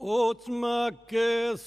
Ot makke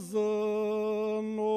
amabuzano.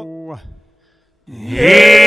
Oțma che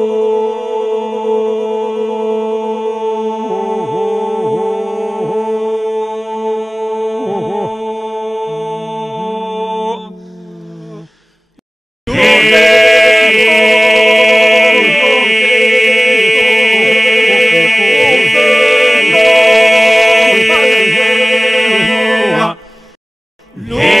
gușano. Me